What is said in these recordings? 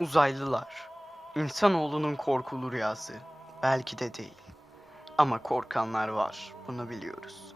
Uzaylılar. İnsanoğlunun korkulu rüyası. Belki de değil. Ama korkanlar var. Bunu biliyoruz.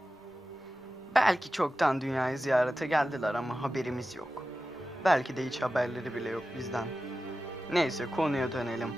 Belki çoktan dünyayı ziyarete geldiler ama haberimiz yok. Belki de hiç haberleri bile yok bizden. Neyse konuya dönelim.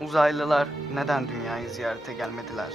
Uzaylılar neden dünyayı ziyarete gelmediler?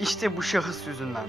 İşte bu şahıs yüzünden.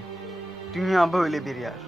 Dünya böyle bir yer.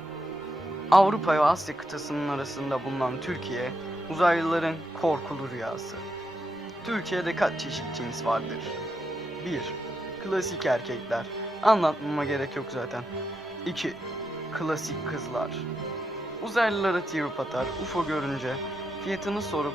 Avrupa ve Asya kıtasının arasında bulunan Türkiye, uzaylıların korkulu rüyası. Türkiye'de kaç çeşit cins vardır? 1. Klasik erkekler. Anlatmama gerek yok zaten. 2. Klasik kızlar. Uzaylılara trip atar, UFO görünce, fiyatını sorup,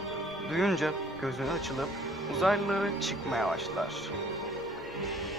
duyunca gözünü açılıp uzaylılara çıkmaya başlar.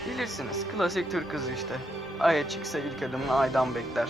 Bilirsiniz, klasik Türk kızı işte. Ay'a çıksa ilk adımını Ay'dan bekler.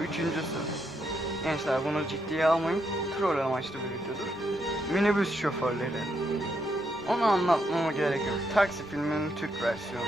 Üçüncüsü. Gençler bunu ciddiye almayın. Troll amaçlı bir videodur. Minibüs şoförleri. Onu anlatmama gerek yok. Taksi filminin Türk versiyonu.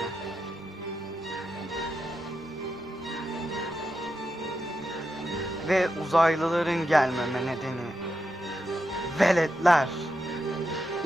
Ve uzaylıların gelmeme nedeni. Veletler.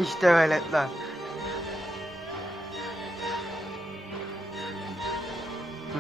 İşte veletler.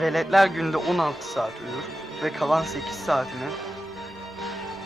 Veletler günde 16 saat uyur ve kalan 8 saatini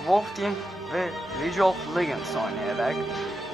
Wolf Team ve League of Legends oynayarak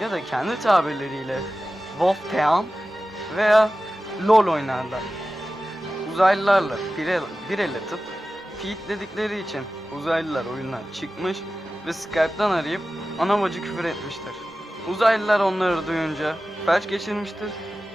ya da kendi tabirleriyle Wolf Team veya LoL oynarlar. Uzaylılarla bir el, bir el atıp feedledikleri için uzaylılar oyundan çıkmış ve Skype'dan arayıp ana bacı küfür etmiştir. Uzaylılar onları duyunca felç geçirmiştir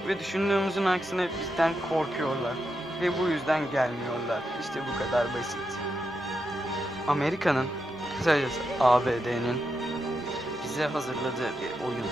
ve düşündüğümüzün aksine bizden korkuyorlar ve bu yüzden gelmiyorlar. İşte bu kadar basit. Amerika'nın, kısacası ABD'nin bize hazırladığı bir oyun.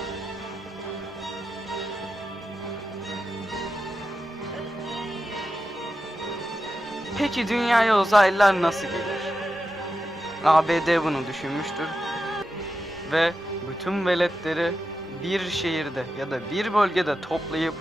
Peki dünyaya uzaylılar nasıl gelir? ABD bunu düşünmüştür ve bütün veletleri bir şehirde ya da bir bölgede toplayıp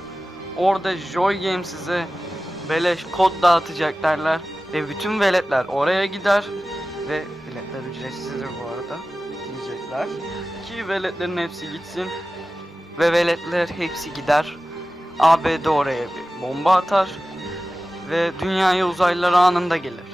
orada Joy Game size beleş kod dağıtacaklarlar ve bütün veletler oraya gider ve veletler ücretsizdir bu arada. Diyecekler ki veletlerin hepsi gitsin. Ve veletler hepsi gider. ABD oraya bir bomba atar. Ve dünyaya uzaylılar anında gelir